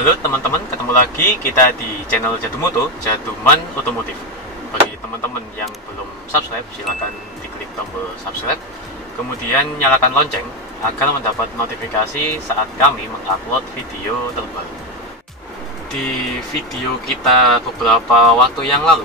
Halo teman-teman, ketemu lagi kita di channel Jatumoto, Jatuman Otomotif. Bagi teman-teman yang belum subscribe, silahkan diklik tombol subscribe. Kemudian nyalakan lonceng agar mendapat notifikasi saat kami mengupload video terbaru. Di video kita beberapa waktu yang lalu,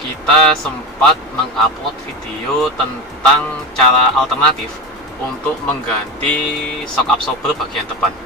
kita sempat mengupload video tentang cara alternatif untuk mengganti shock absorber bagian depan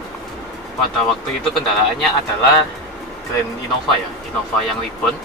pada waktu itu kendaraannya adalah Grand Innova ya Innova yang ribbon.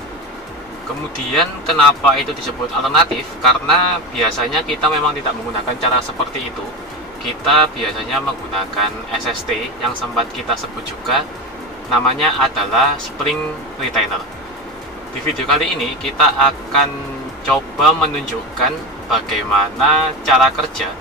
Kemudian kenapa itu disebut alternatif? Karena biasanya kita memang tidak menggunakan cara seperti itu. Kita biasanya menggunakan SST yang sempat kita sebut juga namanya adalah spring retainer di video kali ini kita akan coba menunjukkan bagaimana cara kerja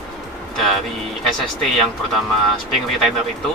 dari SST yang pertama spring retainer itu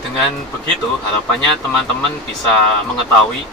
dengan begitu, harapannya teman-teman bisa mengetahui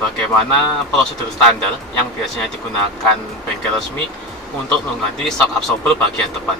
bagaimana prosedur standar yang biasanya digunakan bengkel resmi untuk mengganti shock absorber bagian depan.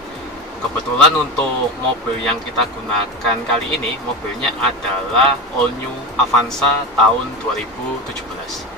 Kebetulan untuk mobil yang kita gunakan kali ini, mobilnya adalah All New Avanza tahun 2017.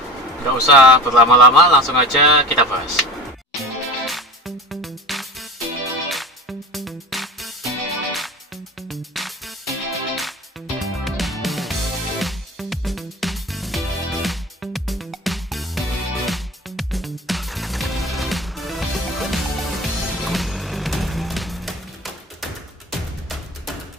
Nggak usah berlama-lama, langsung aja kita bahas.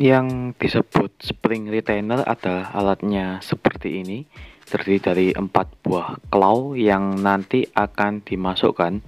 Yang disebut spring retainer adalah alatnya seperti ini, terdiri dari empat buah claw yang nanti akan dimasukkan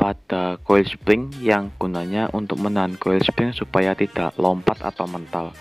pada coil spring yang gunanya untuk menahan coil spring supaya tidak lompat atau mental.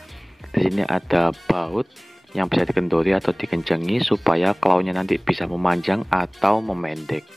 Di sini ada baut yang bisa dikendori atau dikencengi supaya clawnya nanti bisa memanjang atau memendek.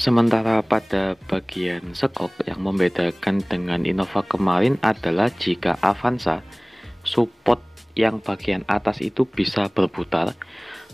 Sementara pada bagian sekop yang membedakan dengan Innova kemarin adalah jika Avanza support yang bagian atas itu bisa berputar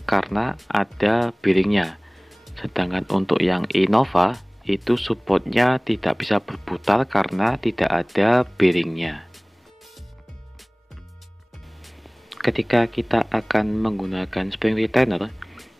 karena ada bearingnya. Sedangkan untuk yang Innova itu supportnya tidak bisa berputar karena tidak ada bearingnya. Ketika kita akan menggunakan spring retainer,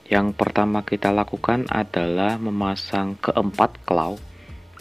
yang pertama kita lakukan adalah memasang keempat claw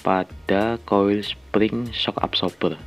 pada coil spring shock absorber.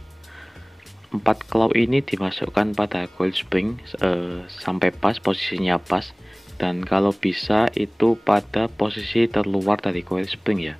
Empat claw ini dimasukkan pada coil spring eh, sampai pas posisinya pas dan kalau bisa itu pada posisi terluar dari coil spring ya.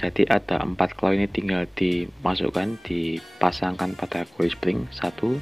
Jadi ada empat claw ini tinggal dimasukkan, dipasangkan pada coil spring satu,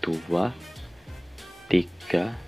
dua, tiga,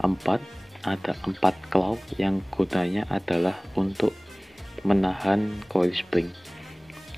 4 ada empat claw yang gunanya adalah untuk menahan coil spring.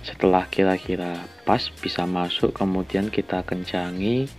Setelah kira-kira pas bisa masuk. Kemudian kita kencangi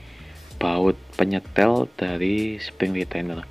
baut penyetel dari spring retainer.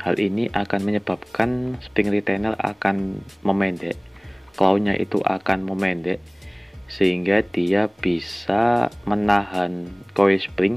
Hal ini akan menyebabkan spring retainer akan memendek. Clawnya itu akan memendek sehingga dia bisa menahan coil spring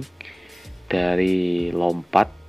dari lompat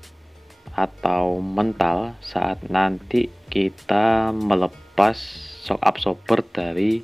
atau mental saat nanti kita melepas shock absorber dari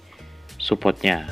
supportnya.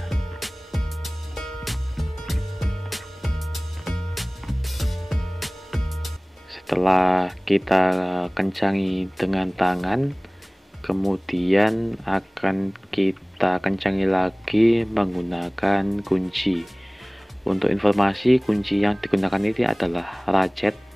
Setelah kita kencangi dengan tangan kemudian akan kita kencangi lagi menggunakan kunci. Untuk informasi kunci yang digunakan ini adalah ratchet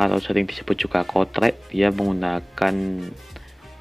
atau sering disebut juga kotrek dia menggunakan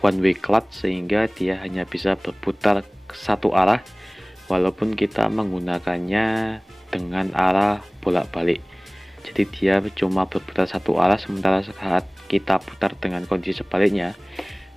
one way clutch sehingga dia hanya bisa berputar satu arah walaupun kita menggunakannya dengan arah bolak-balik. Jadi dia cuma berputar satu arah sementara saat kita putar dengan kondisi sebaliknya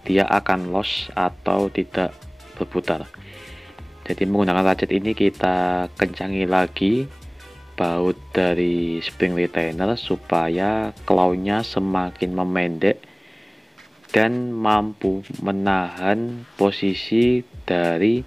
dia akan loss atau tidak berputar. Jadi menggunakan ratchet ini kita kencangi lagi baut dari spring retainer supaya clawnya semakin memendek dan mampu menahan posisi dari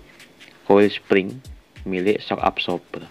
coil spring milik shock absorber.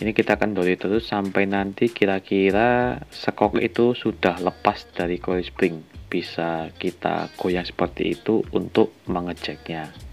Ini kita akan dori terus sampai nanti kira-kira sekok itu sudah lepas dari coil spring. Bisa kita goyang seperti itu untuk mengeceknya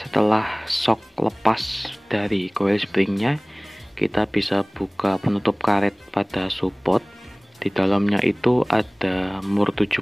setelah shock lepas dari coil springnya kita bisa buka penutup karet pada support. Di dalamnya itu ada mur 17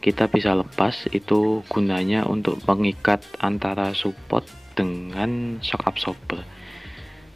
kita bisa lepas itu gunanya untuk mengikat antara support dengan shock absorber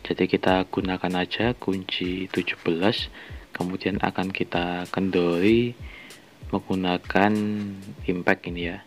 jadi kita gunakan aja kunci 17 kemudian akan kita kendori menggunakan impact ini ya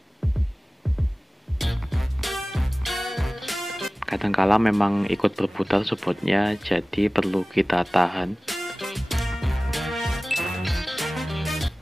kadangkala memang ikut berputar supportnya jadi perlu kita tahan.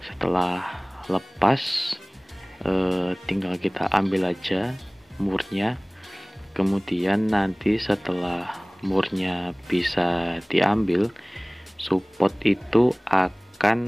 Setelah lepas eh, tinggal kita ambil aja murnya. Kemudian nanti setelah murnya bisa diambil support itu akan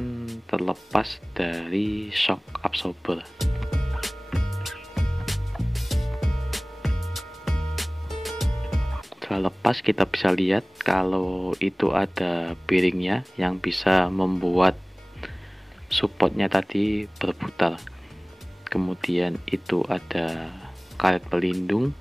terlepas dari shock absorber setelah lepas kita bisa lihat kalau itu ada piringnya yang bisa membuat supportnya tadi berputar. Kemudian itu ada karet pelindung.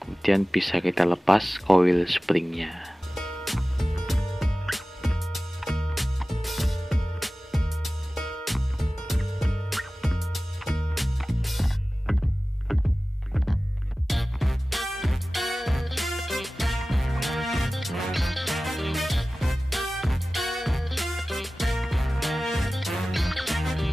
Kemudian bisa kita lepas coil springnya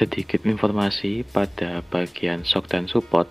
sedikit informasi pada bagian shock dan support.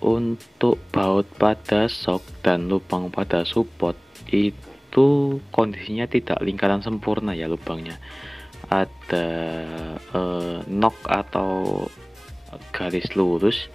Untuk baut pada shock dan lubang pada support itu kondisinya tidak lingkaran sempurna ya lubangnya. Ada eh, knock atau garis lurus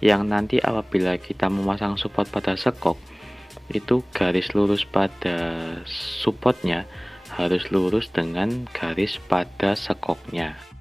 yang nanti apabila kita memasang support pada sekok itu garis lurus pada supportnya harus lurus dengan garis pada sekoknya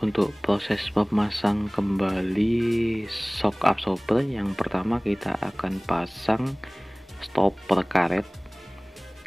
untuk proses memasang kembali shock absorber yang pertama kita akan pasang stopper karet.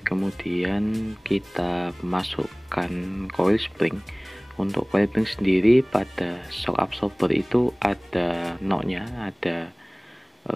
Kemudian kita masukkan coil spring. Untuk coil spring sendiri pada shock absorber itu ada notnya ada e,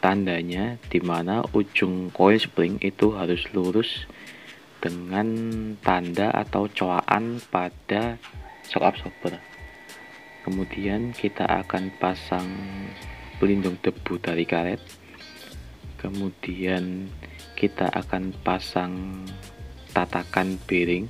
tandanya di mana ujung coil spring itu harus lurus dengan tanda atau coaan pada shock absorber kemudian kita akan pasang pelindung debu dari karet. Kemudian kita akan pasang tatakan piring.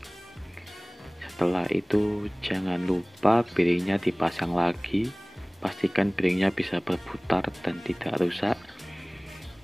Setelah itu jangan lupa piringnya dipasang lagi. Pastikan piringnya bisa berputar dan tidak rusak.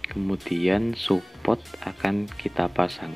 Kemudian support akan kita pasang.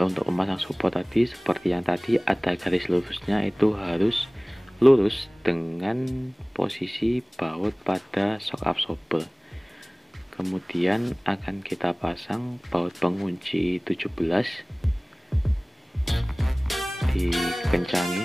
Untuk memasang support tadi seperti yang tadi ada garis lurusnya itu harus lurus dengan posisi baut pada shock absorber. Kemudian akan kita pasang baut pengunci 17 dikencangi.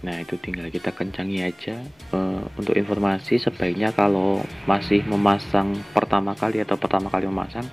Nah itu tinggal kita kencangi aja. E, untuk informasi sebaiknya kalau masih memasang pertama kali atau pertama kali memasang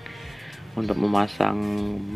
untuk memasang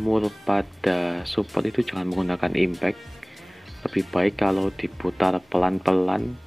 mur pada support itu jangan menggunakan impact lebih baik kalau diputar pelan-pelan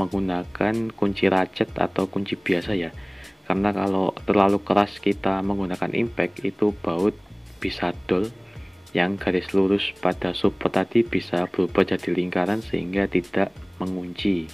menggunakan kunci ratchet atau kunci biasa ya. Karena kalau terlalu keras kita menggunakan impact itu baut bisa dol yang garis lurus pada support tadi bisa berubah jadi lingkaran sehingga tidak mengunci.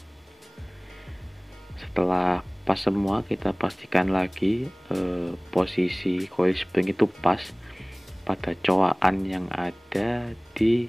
Setelah pas semua kita pastikan lagi eh, posisi coil spring itu pas pada coaan yang ada di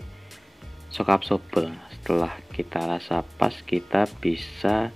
shock absorber setelah kita rasa pas kita bisa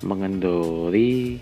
mengendori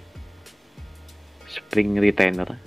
spring retainer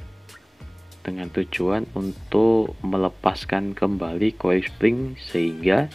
dengan tujuan untuk melepaskan kembali coil spring sehingga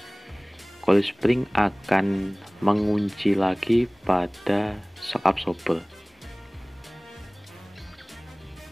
coil spring akan mengunci lagi pada shock absorber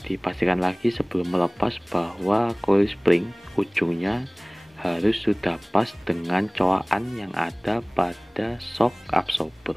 dipastikan lagi sebelum melepas bahwa coil spring ujungnya harus sudah pas dengan coaan yang ada pada shock absorber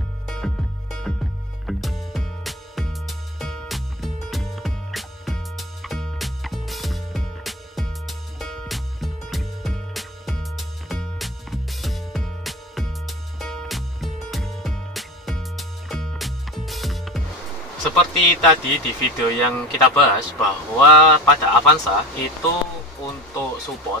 Seperti tadi di video yang kita bahas bahwa pada Avanza itu untuk support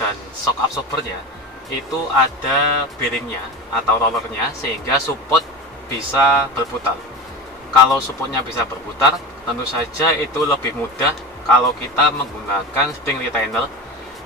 dan shock absorbernya itu ada bearingnya atau rollernya sehingga support bisa berputar. Kalau supportnya bisa berputar, tentu saja itu lebih mudah kalau kita menggunakan spring retainer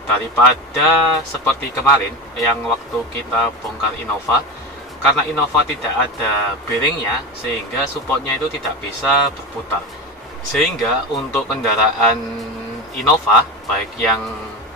daripada seperti kemarin yang waktu kita bongkar Innova karena Innova tidak ada bearingnya sehingga supportnya itu tidak bisa berputar. Sehingga untuk kendaraan Innova baik yang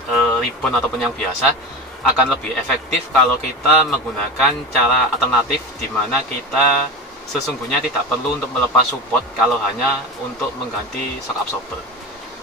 e, ribbon ataupun yang biasa akan lebih efektif kalau kita menggunakan cara alternatif di mana kita sesungguhnya tidak perlu untuk melepas support kalau hanya untuk mengganti shock absorber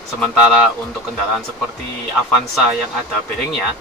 sementara untuk kendaraan seperti Avanza yang ada bearingnya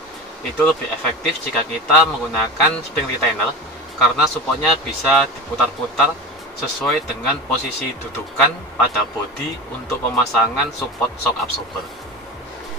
itu lebih efektif jika kita menggunakan spring retainer karena supportnya bisa diputar-putar sesuai dengan posisi dudukan pada bodi untuk pemasangan support shock absorber.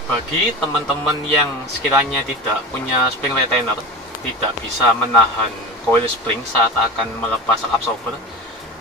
Bagi teman-teman yang sekiranya tidak punya spring retainer, tidak bisa menahan coil spring saat akan melepas shock absorber,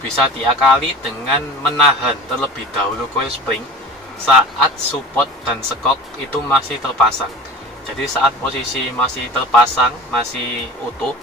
bisa diakali dengan menahan terlebih dahulu coil spring saat support dan sekok itu masih terpasang. Jadi saat posisi masih terpasang, masih utuh,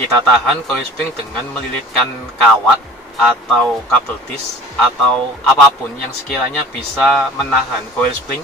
kita tahan coil spring dengan melilitkan kawat atau kabel tis atau apa pun yang sekiranya bisa menahan coil spring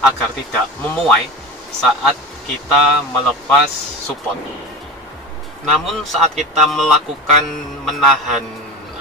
agar tidak memuai saat kita melepas support. Namun saat kita melakukan menahan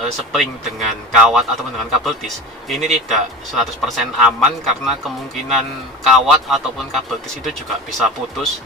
e, spring dengan kawat atau dengan kabel tis ini tidak 100% aman karena kemungkinan kawat ataupun kabel tis itu juga bisa putus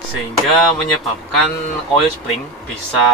sehingga menyebabkan oil spring bisa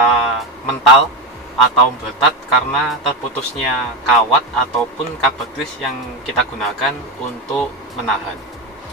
mental atau meletak karena terputusnya kawat ataupun kabel yang kita gunakan untuk menahan.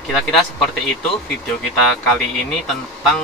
Kira-kira seperti itu video kita kali ini tentang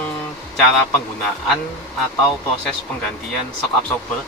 cara penggunaan atau proses penggantian shock absorber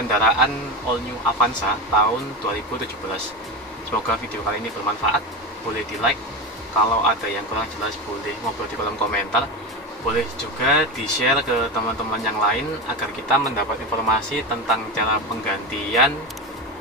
kendaraan all new Avanza tahun 2017. Semoga video kali ini bermanfaat. Boleh di like. Kalau ada yang kurang jelas boleh ngobrol di kolom komentar boleh juga di-share ke teman-teman yang lain agar kita mendapat informasi tentang cara penggantian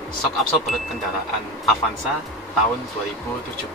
shock absorber kendaraan Avanza tahun 2017.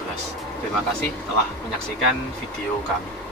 Terima kasih telah menyaksikan video kami.